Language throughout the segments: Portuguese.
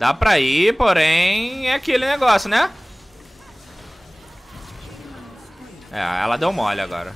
Dá pra ir, porém é aquele negócio, né? É, ela deu mole agora.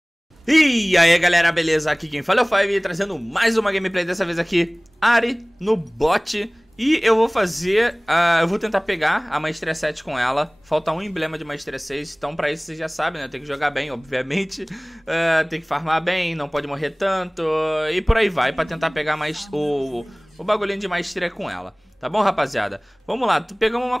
E aí galera, beleza? Aqui quem fala é o Five, trazendo mais uma gameplay, dessa vez aqui, Ari no bot E eu vou fazer, uh, eu vou tentar pegar a Maestria 7 com ela Falta um emblema de Maestria 6, então pra isso vocês já sabem, né? Tem que jogar bem, obviamente uh, Tem que farmar bem, não pode morrer tanto E por aí vai, pra tentar pegar mais o, o bagulhinho de Maestria com ela Tá bom, rapaziada? Vamos lá, pegamos uma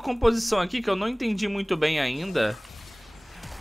composição aqui que eu não entendi muito bem ainda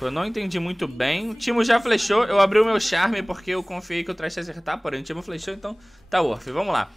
eu não entendi muito bem. O Timo já flechou. Eu abri o meu charme porque eu confiei que o trash ia acertar. Porém, o Timo flechou, então tá worth. Vamos lá.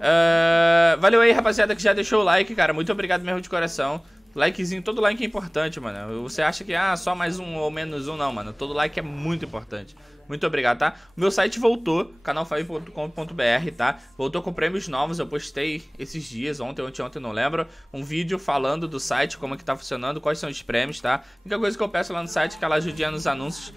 Uh, valeu aí, rapaziada, que já deixou o like, cara. Muito obrigado mesmo de coração. Likezinho, todo like é importante, mano. Você acha que, ah, só mais um ou menos um, não, mano. Todo like é muito importante. Muito obrigado, tá? O meu site voltou, canal5.com.br, tá? Voltou com prêmios novos, eu postei esses dias, ontem, ontem, ontem, não lembro, um vídeo falando do site, como é que tá funcionando, quais são os prêmios, tá? A única coisa que eu peço lá no site é aquela ajudinha nos anúncios,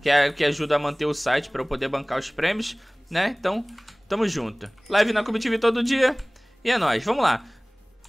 que, é, que ajuda a manter o site pra eu poder bancar os prêmios, né? Então, tamo junto. Live na Comitiva todo dia, e é nóis, vamos lá.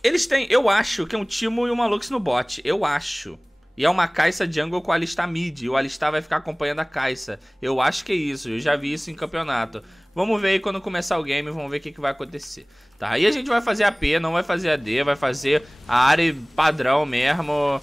Eles têm, eu acho que é um Timo e uma Lux no bot. Eu acho. E é uma Caixa Jungle com a Alistar mid. E o Alistar vai ficar acompanhando a Caixa. Eu acho que é isso. Eu já vi isso em campeonato. Vamos ver aí quando começar o game. Vamos ver o que, que vai acontecer. Tá, aí a gente vai fazer AP, não vai fazer AD. Vai fazer a área padrão mesmo.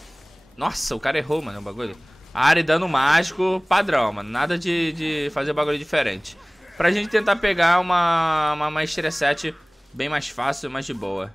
Nossa, o cara errou, mano, o bagulho. A área dano mágico padrão, mano. Nada de, de fazer bagulho diferente. Pra gente tentar pegar uma, uma Maestria 7 bem mais fácil, mais de boa.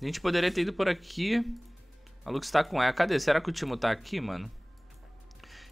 A gente poderia ter ido por aqui. A Lux tá com ela. Cadê? Será que o Timo tá aqui, mano?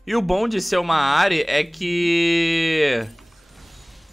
E o bom de ser uma Ari é que...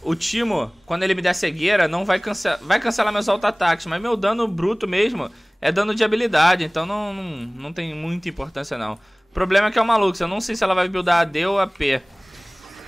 O Timo, quando ele me der cegueira, não vai, cancelar, vai cancelar meus auto-ataques. Mas meu dano bruto mesmo é dano de habilidade. Então não, não, não tem muita importância, não. O problema é que é uma Lux. Eu não sei se ela vai buildar AD ou AP.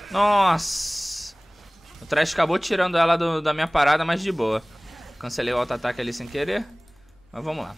Nossa. O Trash acabou tirando ela do, da minha parada, mas de boa. Cancelei o auto-ataque ali sem querer. Mas vamos lá.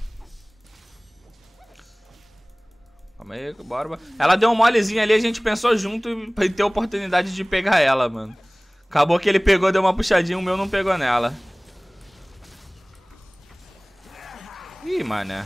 Calma aí, bora. Ela deu um molezinho ali, a gente pensou junto pra ter oportunidade de pegar ela, mano. Acabou que ele pegou, deu uma puxadinha, o meu não pegou nela. Ih, mané.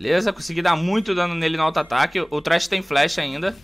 Beleza, consegui dar muito dano nele no auto-ataque. O Trash tem flash ainda.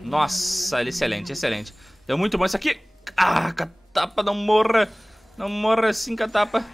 Nossa, excelente, excelente. Deu muito bom isso aqui. Ah, catapa, não morra. Não morra assim, catapa.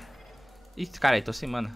Ih, cara, tô sem mana.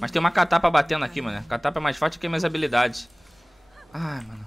Mas tem uma catapa batendo aqui, mano. Catapa é mais forte que minhas habilidades. Ai, mano.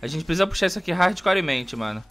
A gente precisa puxar isso aqui hardcoremente, mano.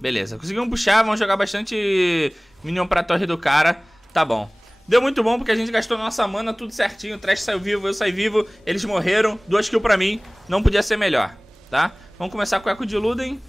Beleza, conseguimos puxar, vamos jogar bastante minion pra torre do cara. Tá bom. Deu muito bom porque a gente gastou nossa mana tudo certinho. O Trash saiu vivo, eu saí vivo, eles morreram. Duas kills pra mim, não podia ser melhor, tá? Vamos começar com o Eco de Luden.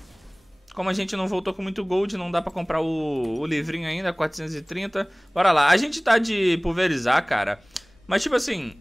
Como a gente não voltou com muito gold, não dá pra comprar o, o livrinho ainda, 430. Bora lá. A gente tá de pulverizar, cara. Mas tipo assim...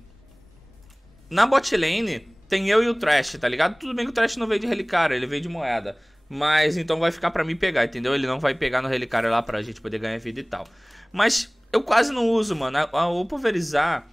Na bot lane, tem eu e o Trash, tá ligado? Tudo bem que o Trash não veio de relicário, ele veio de moeda. Mas então vai ficar pra mim pegar, entendeu? Ele não vai pegar no relicário lá pra gente poder ganhar vida e tal. Mas eu quase não uso, mano. O pulverizar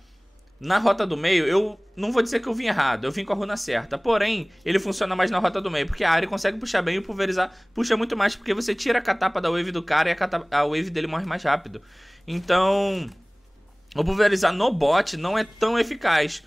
na rota do meio, eu não vou dizer que eu vim errado, eu vim com a runa certa. Porém, ele funciona mais na rota do meio, porque a área consegue puxar bem e o pulverizar puxa muito mais, porque você tira a catapa da wave do cara e a, catapa, a wave dele morre mais rápido. Então, o pulverizar no bot não é tão eficaz.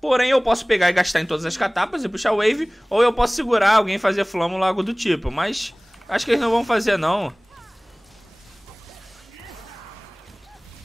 Porém, eu posso pegar e gastar em todas as catapas e puxar wave, ou eu posso segurar alguém fazer ou algo do tipo. Mas acho que eles não vão fazer, não.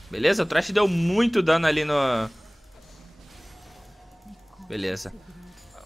Beleza? O Trash deu muito dano ali no... Beleza.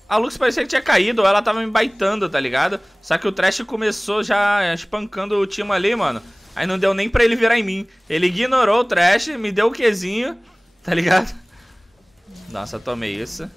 A Lux parecia que tinha caído, ela tava me baitando, tá ligado? Só que o Trash começou já espancando o time ali, mano. Aí não deu nem pra ele virar em mim. Ele ignorou o Trash, me deu o Qzinho, tá ligado? Nossa, tomei isso.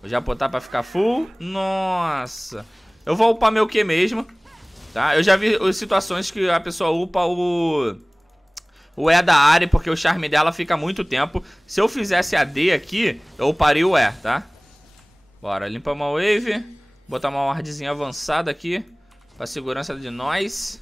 Vou já botar pra ficar full. Nossa. Eu vou upar meu Q mesmo. tá? Eu já vi situações que a pessoa upa o... O E da área, porque o charme dela fica muito tempo. Se eu fizesse a D aqui, eu uparia o E, tá? Bora, limpa uma wave. Botar uma wardzinha avançada aqui. Pra segurança de nós.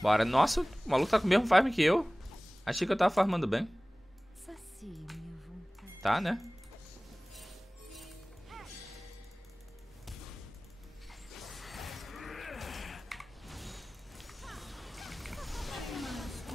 Bora. Nossa, o maluco tá com o mesmo farm que eu. Achei que eu tava farmando bem. Tá, né?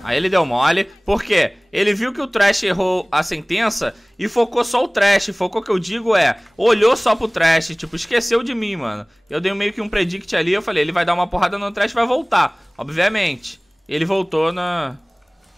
Aí ele deu mole, porque ele viu que o Trash errou a sentença e focou só o Trash. Focou que eu digo é, olhou só pro Trash, tipo, esqueceu de mim, mano. Eu dei meio que um predict ali, eu falei, ele vai dar uma porrada no Trash e vai voltar, obviamente. Ele voltou na,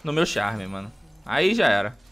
no meu charme, mano. Aí já era.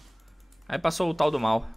Aí passou o tal do mal.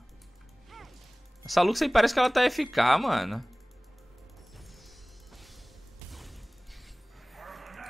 Essa Lux aí parece que ela tá FK, mano.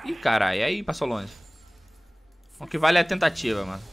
Ih, caralho, aí passou longe. O que vale é a tentativa, mano.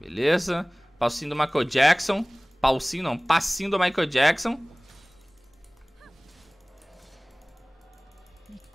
Beleza. Passinho do Michael Jackson. Paucinho não, passinho do Michael Jackson.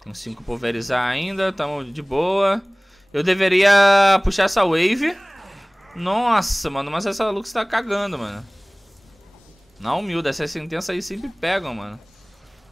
Tem 5 pulverizar ainda, tamo de boa. Eu deveria puxar essa wave. Nossa, mano, mas essa Lux tá cagando, mano. Não humilde, essas sentenças aí sempre pegam, mano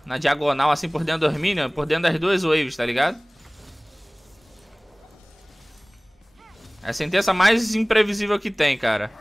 na diagonal, assim, por dentro dos minions, por dentro das duas waves, tá ligado? É a sentença mais imprevisível que tem, cara.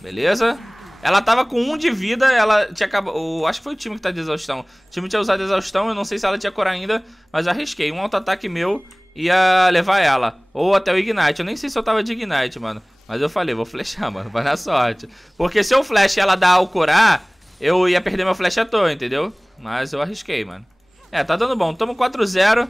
Beleza. Ela tava com um de vida, ela tinha acabado... Acho que foi o time que tá de exaustão. O time tinha usado exaustão, eu não sei se ela tinha cor ainda, mas arrisquei. Um auto-ataque meu ia levar ela. Ou até o Ignite. Eu nem sei se eu tava de Ignite, mano. Mas eu falei, vou flechar, mano. Vai na sorte. Porque se eu flash ela dar ao curar, eu ia perder meu flash à toa, entendeu? Mas eu arrisquei, mano. É, tá dando bom. Tamo 4-0.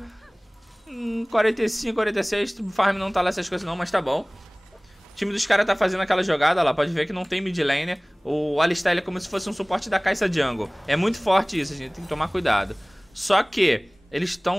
Hum, 45, 46. O farm não tá lá essas coisas não, mas tá bom. O time dos caras tá fazendo aquela jogada lá. Pode ver que não tem mid laner. O Alistar é como se fosse um suporte da Caixa Jungle. É muito forte isso, a gente tem que tomar cuidado. Só que eles estão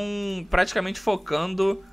praticamente focando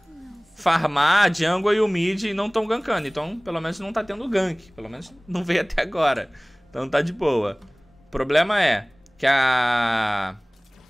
farmar a jungle e o mid e não estão gankando. Então, pelo menos não tá tendo gank. Pelo menos não veio até agora. Então tá de boa. O problema é que a...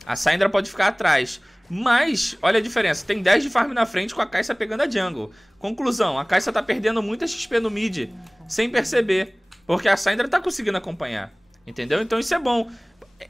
A Syndra pode ficar atrás. Mas, olha a diferença. Tem 10 de farm na frente com a Kai'Sa pegando a jungle. Conclusão, a Kai'Sa tá perdendo muita XP no mid. Sem perceber. Porque a Syndra tá conseguindo acompanhar. Entendeu? Então isso é bom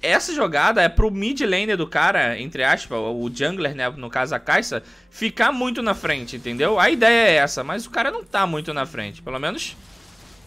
essa jogada é pro mid laner do cara, entre aspas, o jungler, né, no caso a Kai'Sa, ficar muito na frente, entendeu? A ideia é essa, mas o cara não tá muito na frente, pelo menos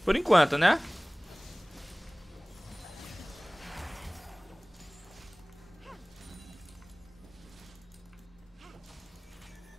por enquanto, né?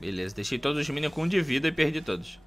Beleza, deixei todos os minions com um de vida e perdi todos.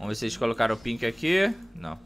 Vamos ver se eles colocaram o pink aqui. Não.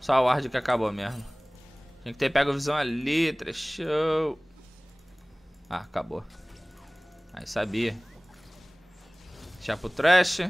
Só o ward que acabou mesmo. Tinha que ter pego a visão ali, trechou. Ah, acabou. Aí sabia. Deixar pro trash.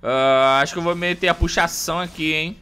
Uh, acho que eu vou meter a puxação aqui, hein.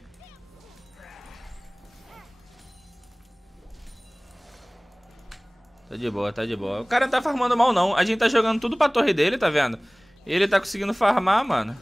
De boa, tá de boa. O cara não tá farmando mal, não. A gente tá jogando tudo pra torre dele, tá vendo? Ele tá conseguindo farmar, mano.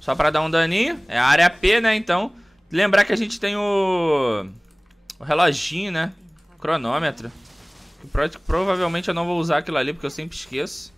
Só pra dar um daninho. É a área P, né? Então, lembrar que a gente tem o... O reloginho, né? Cronômetro. Que provavelmente eu não vou usar aquilo ali, porque eu sempre esqueço.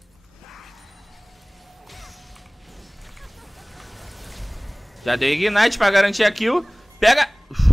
Já dei Ignite pra garantir a kill. Pega...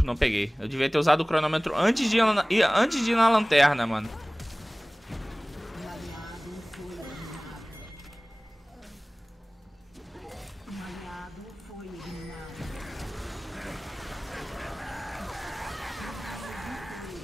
Não peguei. Eu devia ter usado o cronômetro antes de, ir, antes de ir na lanterna, mano.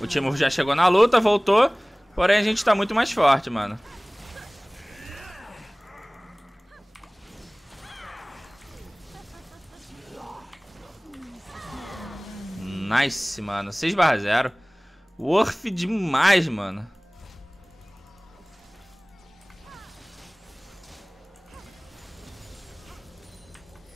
O time já chegou na luta, voltou. Porém, a gente tá muito mais forte, mano. Nice, mano. 6 barra 0. Worth demais, mano.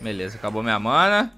Beleza, acabou minha mana.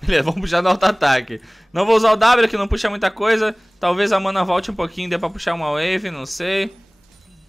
Beleza, vamos puxar no auto-ataque. Não vou usar o W, que não puxa muita coisa. Talvez a mana volte um pouquinho, dê pra puxar uma wave, não sei.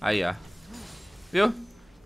Aí, ó. Viu?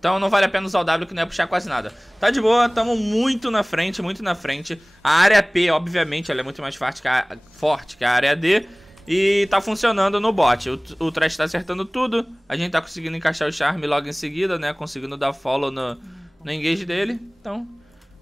Então não vale a pena usar o W, que não é puxar quase nada. Tá de boa, tamo muito na frente, muito na frente. A área P, obviamente, ela é muito mais forte que a, forte que a área D. E tá funcionando no bot. O, o Trash tá acertando tudo. A gente tá conseguindo encaixar o Charme logo em seguida, né? Conseguindo dar follow no, no engage dele. Então,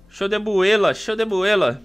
show de buela, show de buela.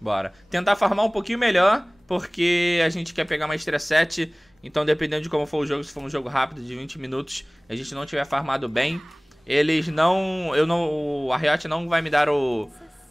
Bora. Tentar farmar um pouquinho melhor, porque a gente quer pegar mais 7. Então, dependendo de como for o jogo, se for um jogo rápido de 20 minutos, a gente não tiver farmado bem, eles não... Eu não... A Riot não vai me dar o...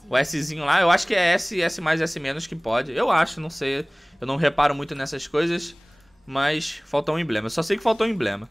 O Szinho lá, eu acho que é S, S mais, S menos que pode. Eu acho, não sei. Eu não reparo muito nessas coisas. Mas faltou um emblema. Eu só sei que faltou um emblema.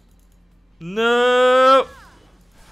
Não!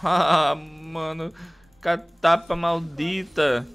Ah, mano. Catapa maldita.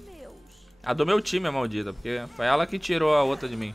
A do meu time é maldita, porque foi ela que tirou a outra de mim.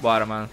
Bora, mano.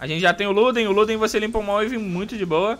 A gente já tem o Luden. O Luden você limpa uma wave muito de boa.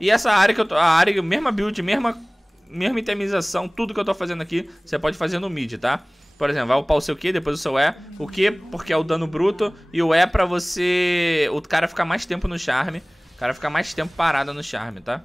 E essa área que eu tô... A área, mesma build, mesma, mesma itemização, tudo que eu tô fazendo aqui, você pode fazer no mid, tá? Por exemplo, vai upar o seu Q, depois o seu E. O Q porque é o dano bruto. E o E pra você... O cara ficar mais tempo no charme. O cara ficar mais tempo parado no charme, tá?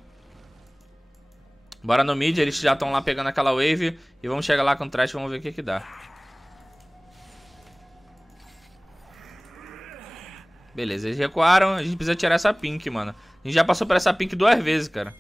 Bora no mid, eles já estão lá pegando aquela wave. E vamos chegar lá com o trash vamos ver o que que dá. Beleza, eles recuaram. A gente precisa tirar essa pink, mano. A gente já passou por essa pink duas vezes, cara.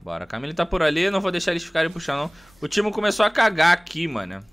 Bora, a Camille tá por ali, não vou deixar eles ficarem puxando não. O time começou a cagar aqui, mano.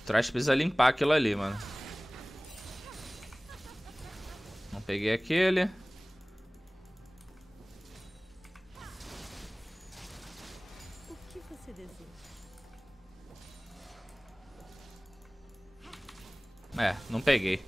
O Trash precisa limpar aquilo ali, mano. Não peguei aquele. É, não peguei.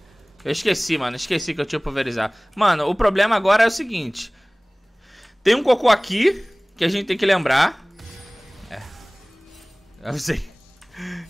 Eu esqueci, mano. Esqueci que eu tinha pulverizar. Mano, o problema agora é o seguinte. Tem um cocô aqui que a gente tem que lembrar. É. Eu avisei.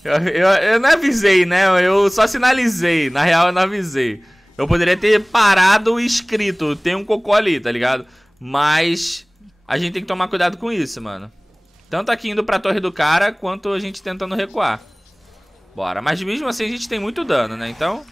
Eu, eu, eu não avisei, né? Eu só sinalizei. Na real, eu não avisei. Eu poderia ter parado e escrito. Tem um cocô ali, tá ligado? Mas a gente tem que tomar cuidado com isso, mano. Tanto aqui indo pra torre do cara, quanto a gente tentando recuar. Bora. Mas mesmo assim a gente tem muito dano, né? Então...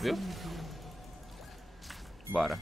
Viu? Bora.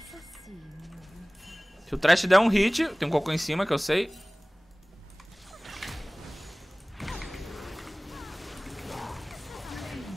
Se o trash der um hit, tem um cocô em cima que eu sei.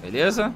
Beleza?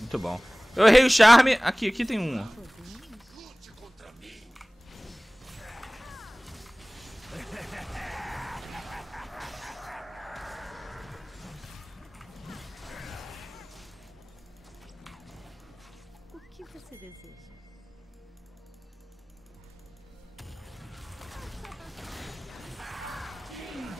Muito bom. Eu errei o charme. Aqui, aqui tem um.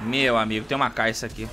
Meu amigo, tem uma caixa aqui.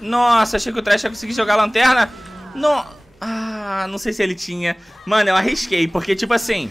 Nossa, achei que o Trash ia conseguir jogar a lanterna. No... Ah, não sei se ele tinha. Mano, eu arrisquei, porque tipo assim...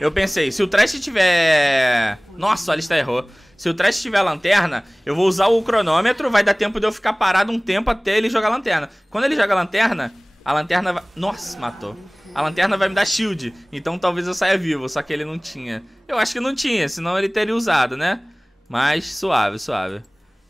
Eu pensei, se o Trash tiver... Nossa, o Alistar errou. Se o Trash tiver lanterna, eu vou usar o cronômetro, vai dar tempo de eu ficar parado um tempo até ele jogar lanterna. Quando ele joga lanterna, a lanterna vai... Nossa, matou. A lanterna vai me dar shield, então talvez eu saia vivo, só que ele não tinha. Eu acho que não tinha, senão ele teria usado, né? Mas suave, suave.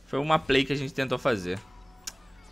Foi uma play que a gente tentou fazer.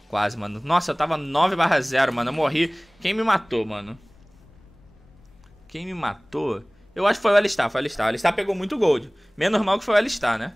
Quase, mano. Nossa, eu tava 9 barra 0, mano. Eu morri. Quem me matou, mano? Quem me matou? Eu acho que foi o Alistar, foi o Alistar. O Alistar pegou muito gold. Menos normal que foi o Alistar, né?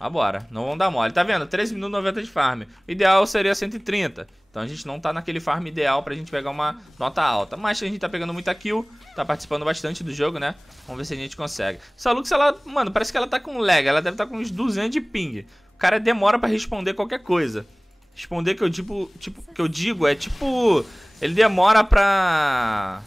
Ah, bora. Não vão dar mole. Tá vendo? 13 minutos 90 de farm. O ideal seria 130. Então a gente não tá naquele farm ideal pra gente pegar uma nota alta. Mas a gente tá pegando muita kill. Tá participando bastante do jogo, né? Vamos ver se a gente consegue. Essa Lux, ela... Mano, parece que ela tá com lag. Ela deve tá com uns 200 de ping. O cara demora pra responder qualquer coisa. Responder que eu, tipo, tipo, que eu digo é tipo... Ele demora pra...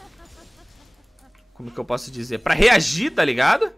Como que eu posso dizer? Pra reagir, tá ligado?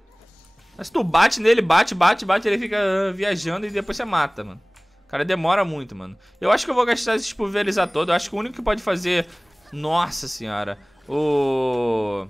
Mas tu bate nele, bate, bate, bate, ele fica uh, viajando e depois você mata, mano. O cara demora muito, mano. Eu acho que eu vou gastar esse pulverizar todo. Eu acho que o único que pode fazer... Nossa senhora. O...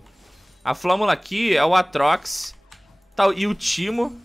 A flâmula aqui é o Atrox. Tal, e o Timo.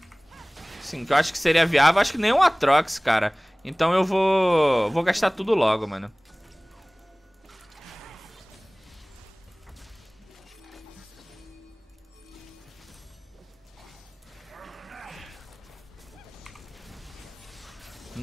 assim, que eu acho que seria viável. Acho que nem um Atrox, cara. Então eu vou, vou gastar tudo logo, mano.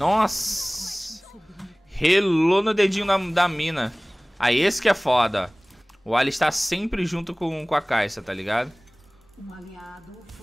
Nossa! Relou no dedinho da, da mina. Aí esse que é foda. O Ali está sempre junto com, com a Caixa, tá ligado?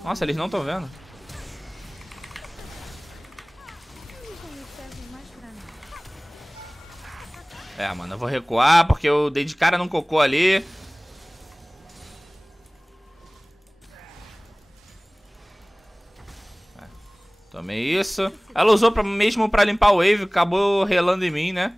Nossa, eles não estão vendo. É, mano, eu vou recuar porque eu dei de cara num cocô ali. Isso. Ela usou pra, mesmo pra limpar o wave, acabou relando em mim, né?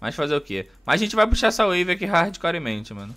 Mas fazer o quê? Mas a gente vai puxar essa wave aqui hardcoremente, mano.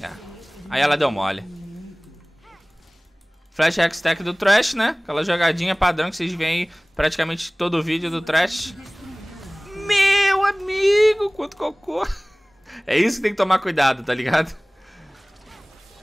É. Aí ela deu mole. Flash Hextech do Trash, né? Aquela jogadinha padrão que vocês veem praticamente todo o vídeo do Trash. Quanto cocô. É isso que tem que tomar cuidado, tá ligado?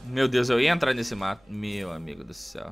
Meu Deus, eu ia entrar nesse mato. Meu amigo do céu.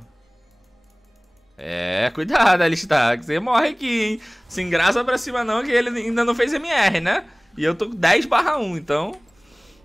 É, cuidado, Alistar, você morre aqui, hein? Se engraça pra cima não, que ele ainda não fez MR, né? E eu tô 10 barra 1, então...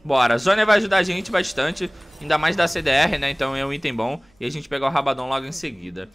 Bora, Zônia vai ajudar a gente bastante, ainda mais da CDR, né? Então é um item bom. E a gente pegar o Rabadão logo em seguida.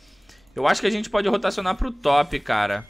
Eu acho que a gente pode rotacionar pro top, cara.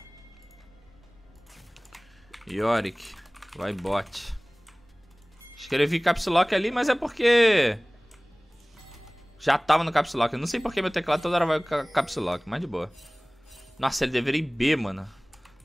Yorick, vai bot. Escrevi Caps Lock ali, mas é porque... Já tava no Caps Lock. Eu não sei porque meu teclado toda hora vai com Caps Lock, mas de boa. Nossa, ele deveria ir B, mano.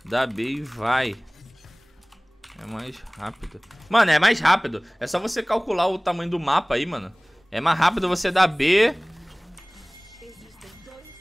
Dá B e vai. É mais rápido. Mano, é mais rápido. É só você calcular o tamanho do mapa aí, mano. É mais rápido você dar B.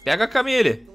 Pega a Camille.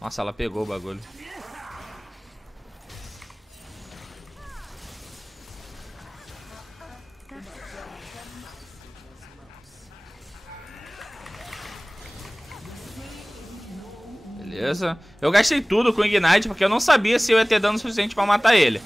Nossa, ela pegou o bagulho. Beleza. Eu gastei tudo com o Ignite porque eu não sabia se eu ia ter dano suficiente pra matar ele.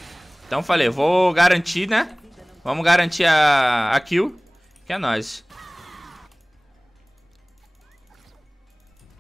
Então falei, vou garantir, né? Vamos garantir a, a kill. Que é nóis.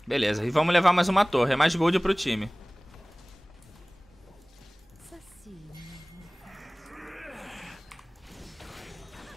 Beleza, e vamos levar mais uma torre. É mais gold pro time.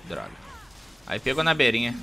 Droga. Aí pegou na beirinha.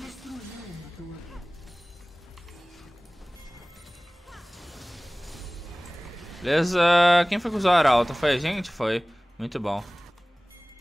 Beleza. Quem foi que usou a Arauto? Foi a gente? Foi. Muito bom.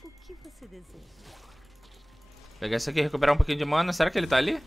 O que você deseja? Pegar esse aqui, recuperar um pouquinho de mana. Será que ele tá ali?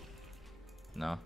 Não.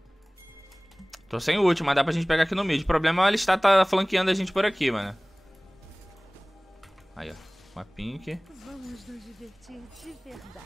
Tô sem o último, mas dá pra gente pegar aqui no mid. O problema é o Alistar tá flanqueando a gente por aqui, mano. Aí, ó. Uma pink. Vamos nos divertir de verdade.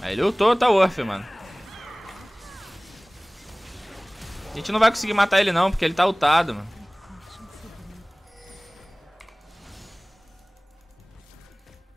Aí ele ultou, tá worth, mano. A gente não vai conseguir matar ele não, porque ele tá ultado, mano.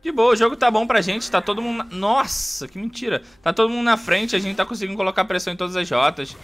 De boa, o jogo tá bom pra gente, tá todo mundo... Na... Nossa, que mentira. Tá todo mundo na frente, a gente tá conseguindo colocar pressão em todas as rotas.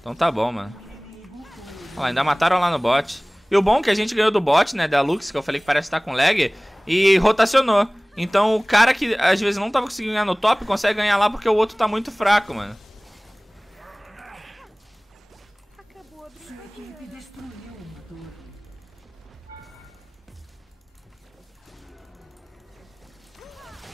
Então tá bom, mano. Olha lá, ainda mataram lá no bot. E o bom é que a gente ganhou do bot, né, da Lux, que eu falei que parece estar tá com lag, e rotacionou. Então o cara que às vezes não tava conseguindo ganhar no top, consegue ganhar lá porque o outro tá muito fraco, mano.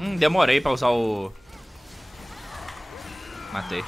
Hum, demorei pra usar o... Matei.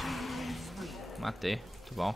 Matei, muito bom.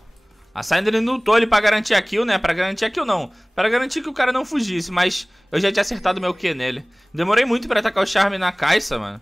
A Syndra lutou ele pra garantir a kill, né? Pra garantir a kill não. Pra garantir que o cara não fugisse, mas eu já tinha acertado meu Q nele. Demorei muito pra atacar o Charme na caixa, mano.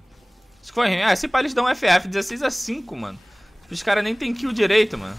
Isso foi... Ah, esse pai eles dão FF 16 a 5, mano. Os caras nem tem kill direito, mano.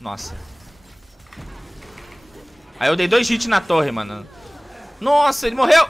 Nossa. Aí eu dei dois hits na torre, mano. Nossa, ele morreu!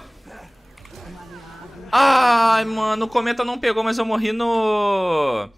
Ai, mano, o cometa não pegou, mas eu morri no...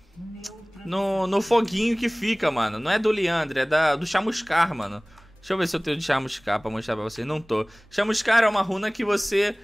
No, no foguinho que fica, mano. Não é do Leandro, é da, do Chamuscar, mano. Deixa eu ver se eu tenho de Chamuscar pra mostrar pra vocês. Não tô. Chamuscar é uma runa que você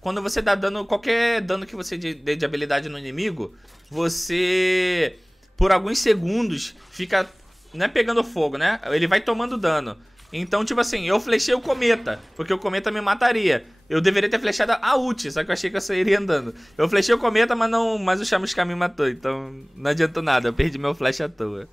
quando você dá dano, qualquer dano que você dê de habilidade no inimigo, você, por alguns segundos, fica, não é pegando fogo, né? Ele vai tomando dano. Então, tipo assim, eu flechei o cometa, porque o cometa me mataria. Eu deveria ter flechado a ult, só que eu achei que eu sairia andando. Eu flechei o cometa, mas não, mas o Chamusca me matou, então não adiantou nada, eu perdi meu flash à toa.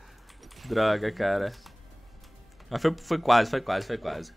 Droga, cara. Mas foi, foi quase, foi quase, foi quase.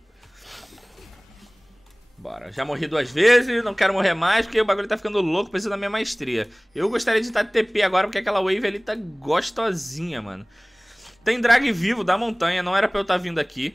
Bora. Já morri duas vezes, não quero morrer mais, porque o bagulho tá ficando louco, preciso da minha maestria. Eu gostaria de estar de TP agora, porque aquela wave ali tá gostosinha, mano. Tem drag vivo da montanha, não era pra eu estar tá vindo aqui.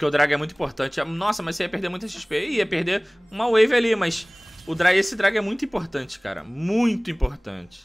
Porque o drag é muito importante. Nossa, mas você ia perder muita XP. Ia perder uma wave ali, mas o drag, esse drag é muito importante, cara. Muito importante.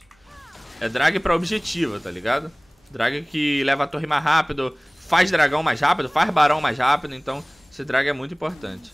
É drag pra objetivo, tá ligado? Drag que leva a torre mais rápido, faz dragão mais rápido, faz barão mais rápido. Então, esse drag é muito importante.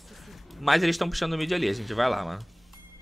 Mas eles estão puxando o mid ali, a gente vai lá, mano.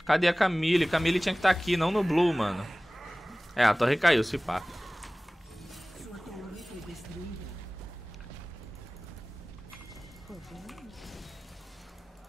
Cadê a Camille? Camille tinha que estar tá aqui, não no blue, mano. É, a torre caiu, se pá.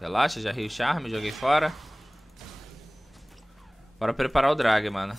Relaxa, já ri o charme, joguei fora. Bora preparar o drag, mano.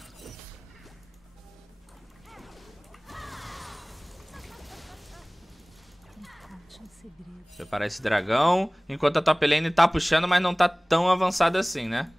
Preparar esse dragão. Enquanto a top lane tá puxando, mas não tá tão avançado assim, né?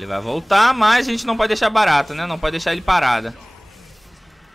Ele vai voltar, mas a gente não pode deixar barato, né? Não pode deixar ele parada.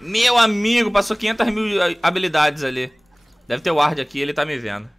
Meu amigo, passou 500 mil habilidades ali. Deve ter ward aqui, ele tá me vendo.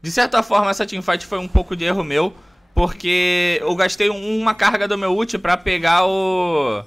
De certa forma, essa teamfight foi um pouco de erro meu. Porque eu gastei uma carga do meu ult pra pegar o...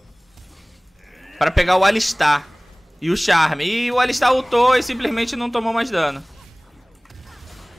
Pra pegar o Alistar. E o Charme. E o Alistar ultou e simplesmente não tomou mais dano.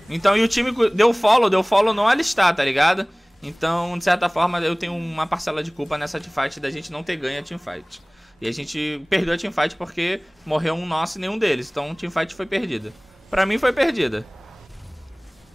Então, e o time deu follow, deu follow no alistar, tá ligado? Então, de certa forma, eu tenho uma parcela de culpa nessa teamfight da gente não ter ganho a teamfight. E a gente perdeu a teamfight porque morreu um nosso e nenhum deles. Então, a teamfight foi perdida. Pra mim, foi perdida.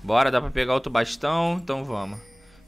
Bora, dá pra pegar outro bastão. Então, vamos.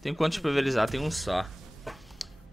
Tem quantos pulverizar? Tem um só.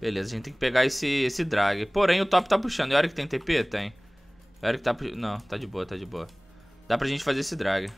Beleza, a gente tem que pegar esse, esse drag. Porém, o top tá puxando. E a hora que tem TP? Tem. A hora que tá... Não, tá de boa, tá de boa. Dá pra gente fazer esse drag.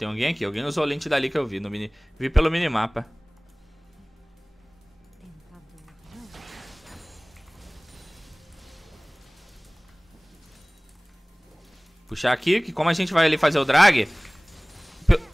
Tem alguém aqui. Alguém usou lente dali que eu vi. No mini... Vi pelo minimapa. Puxar aqui, que como a gente vai ali fazer o drag,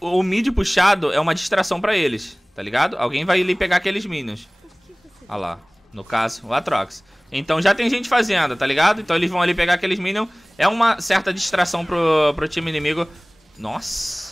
o mid puxado é uma distração pra eles, tá ligado? Alguém vai ali pegar aqueles minions. Olha lá, no caso, o Atrox. Então já tem gente fazendo, tá ligado? Então eles vão ali pegar aqueles minions. É uma certa distração pro, pro time inimigo. Nossa.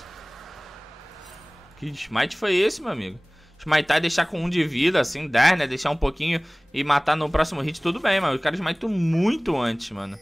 Que smite foi esse, meu amigo? Smitar e deixar com um de vida, assim, 10, né? Deixar um pouquinho e matar no próximo hit, tudo bem, mas o cara smitou muito antes, mano.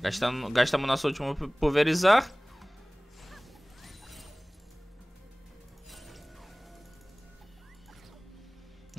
Gastamos, gastamos nosso último pulverizar.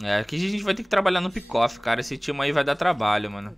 É, aqui a gente vai ter que trabalhar no pick-off, cara. Esse time aí vai dar trabalho, mano.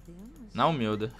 Na humilda.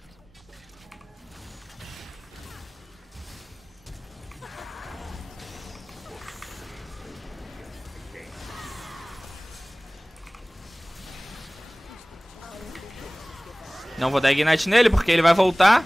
Não vou dar Ignite nele porque ele vai voltar.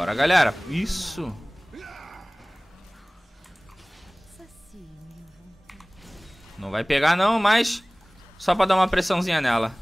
Bora, galera. Isso. Não vai pegar não, mas só pra dar uma pressãozinha nela.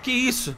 Que isso?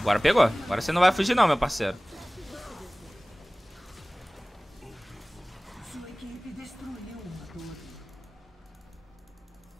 Agora pegou. Agora você não vai fugir não, meu parceiro.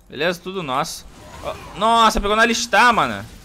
Beleza, tudo nosso. Nossa, pegou na listar, mano.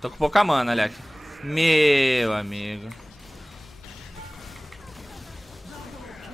Tô com pouca mana, Alec. Meu amigo.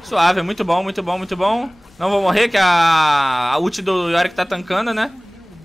Suave, muito bom, muito bom, muito bom. Não vou morrer, que a, a ult do Yorick tá tancando, né?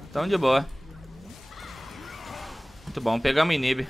Então de boa. Muito bom, pegamos inib.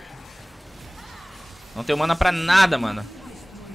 Não tem mana pra nada, mano.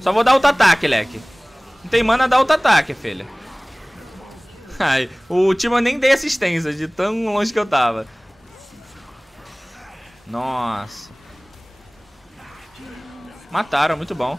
Só vou dar auto-ataque, leque. Não tem mana, dá auto-ataque, filha. Ai, o time nem dei assistência de tão longe que eu tava. Nossa. Mataram, muito bom.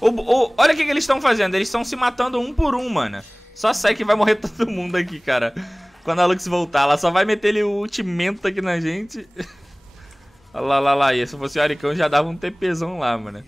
O, o, olha o que, que eles estão fazendo. Eles estão se matando um por um, mano. Só sai que vai morrer todo mundo aqui, cara. Quando a Lux voltar, ela só vai meter ele o ultimento aqui na gente. Olha lá, lá, lá. E se fosse o Aricão, já dava um TPzão lá, mano.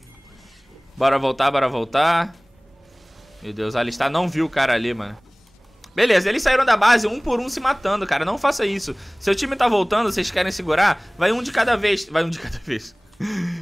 Bora voltar, bora voltar. Meu Deus, a Alistar não viu o cara ali, mano. Beleza, eles saíram da base um por um se matando, cara. Não faça isso. Seu time tá voltando, vocês querem segurar, vai um de cada vez. Vai um de cada vez.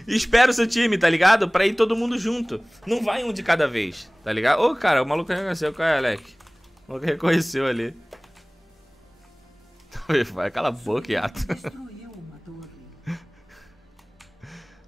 Espera o seu time, tá ligado? Pra ir todo mundo junto. Não vai um de cada vez, tá ligado? Ô, cara, o maluco reconheceu. Qual é, Alec? O maluco reconheceu ali. Vai, cala a boca, Yato.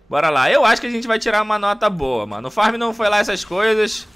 Bora lá. Eu acho que a gente vai tirar uma nota boa, mano. O farm não foi lá essas coisas.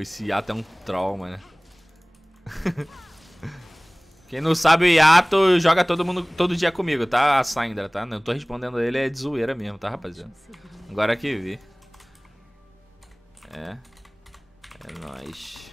Esse Yato é um troll, mano. Quem não sabe, o Yato joga todo mundo todo dia comigo, tá? A Syndra, tá? Não tô respondendo ele, é de zoeira mesmo, tá, rapaziada? Agora que vi. É. É nóis.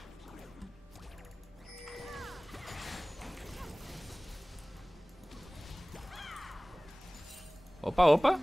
Opa, opa.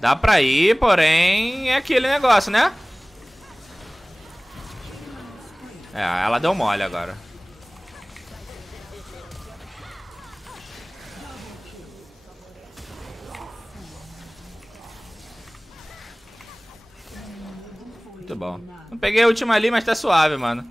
Dá pra ir, porém é aquele negócio, né? É, ela deu mole agora. Muito bom. Não peguei a última ali, mas tá suave, mano.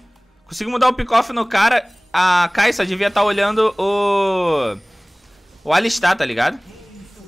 Consigo mudar o pick-off no cara. A Kaisa devia estar tá olhando o... O Alistar, tá ligado?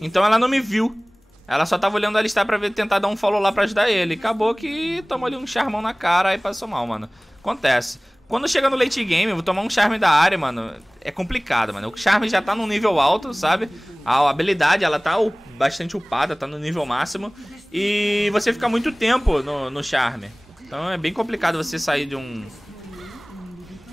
Então ela não me viu. Ela só tava olhando o Alistar pra ver, tentar dar um follow lá pra ajudar ele. Acabou que tomou ali um charmão na cara e passou mal, mano. Acontece. Quando chega no late game, vou tomar um charme da área, mano. É complicado, mano. O charme já tá num nível alto, sabe? A habilidade, ela tá bastante upada, tá no nível máximo. E você fica muito tempo no, no charme. Então é bem complicado você sair de um...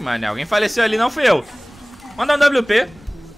mano, alguém faleceu ali, não fui eu. Manda um WP.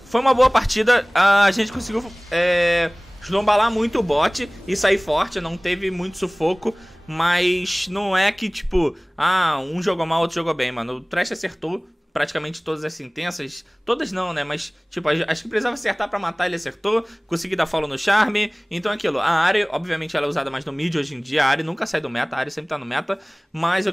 Foi uma boa partida. A gente conseguiu... É esnombalar muito o bot e sair forte, não teve muito sufoco, mas não é que, tipo, ah, um jogou mal, outro jogou bem, mano. O Trash acertou praticamente todas as sentenças, todas não, né, mas, tipo, acho que precisava acertar pra matar, ele acertou, consegui dar follow no Charme, então aquilo, a área, obviamente ela é usada mais no mid hoje em dia, a área nunca sai do meta, a área sempre tá no meta, mas eu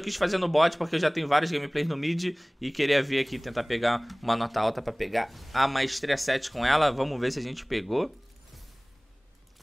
quis fazer no bot porque eu já tenho vários gameplays no mid e queria vir aqui tentar pegar uma nota alta pra pegar a maestria 7 com ela, vamos ver se a gente pegou.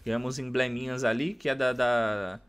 Ganhamos embleminhas ali, que é da, da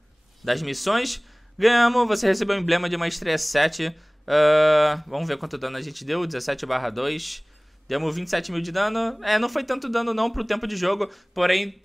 das missões. Ganhamos, você recebeu o emblema de maestria 7. Uh, vamos ver quanto dano a gente deu, 17 barra 2. Demos 27 mil de dano. É, não foi tanto dano não pro tempo de jogo, porém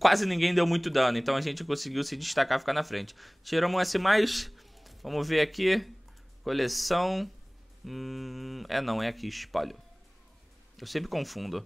quase ninguém deu muito dano. Então a gente conseguiu se destacar, ficar na frente. Tiramos um S+, vamos ver aqui. Coleção. Hum, é não, é aqui, espalho. Eu sempre confundo.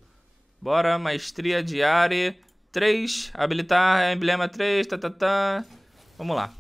Bora, maestria diária. 3, habilitar emblema 3, tá, tá, tá. Vamos lá.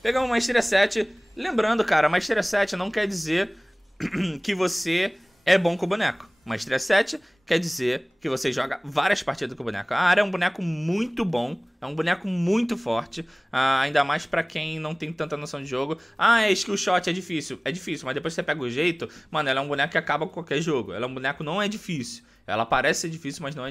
Pegamos maestria 7. Lembrando, cara, maestria 7 não quer dizer que você é bom com o boneco. Maestria 7 quer dizer que você joga várias partidas com o boneco. A área é um boneco muito bom, é um boneco muito forte, ah, ainda mais pra quem não tem tanta noção de jogo. Ah, é skill shot, é difícil. É difícil, mas depois você pega o jeito, mano, ela é um boneco que acaba com qualquer jogo. Ela é um boneco não é difícil. Ela parece ser difícil, mas não é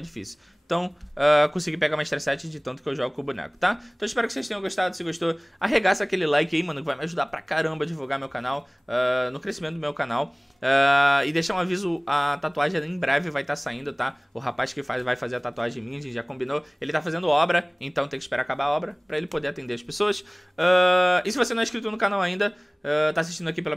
difícil. Então, uh, consegui pegar mais 7 de tanto que eu jogo com o boneco, tá? Então, espero que vocês tenham gostado. Se gostou, arregaça aquele like aí, mano, que vai me ajudar pra caramba a divulgar meu canal, uh, no crescimento do meu canal. Uh, e deixar um aviso, a tatuagem em breve vai estar tá saindo, tá? O rapaz que faz, vai fazer a tatuagem minha, a gente já combinou. Ele tá fazendo obra, então então tem que esperar acabar a obra para ele poder atender as pessoas. Uh, e se você não é inscrito no canal ainda, uh, tá assistindo aqui pela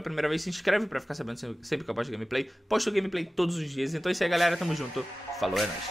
primeira vez, se inscreve para ficar sabendo sempre, que eu posto gameplay. Posto gameplay todos os dias, então é isso aí galera, tamo junto, falou, é nóis.